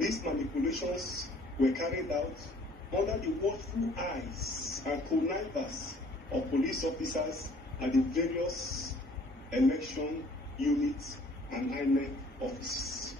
These manipulations were carried out under the watchful eyes and connivance of police officers at the various election units and INEC offices.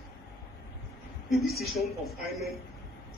The decision of INEC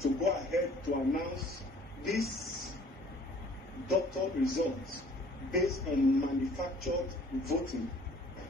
to go ahead to announce this doctor results based on manufactured voting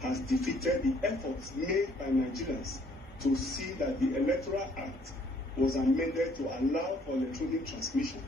has defeated the efforts made by Nigerians to see that the Electoral Act was amended to allow for electronic transmission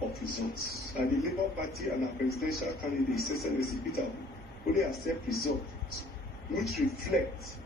of results. And the Labour Party and our presidential candidate, Sesenesi Peter, only accept results which reflect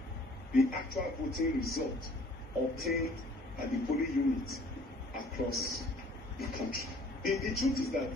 the actual voting result obtained at the polling units across the country. The, the truth is that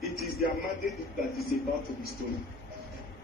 it is their mandate that is about to be stolen.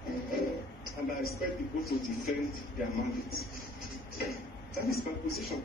And I expect people to defend their mandate. That is my position.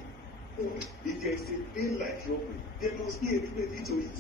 Oh, if there is a like robbery, there must be a remedy to it.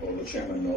Well, the chairman knows.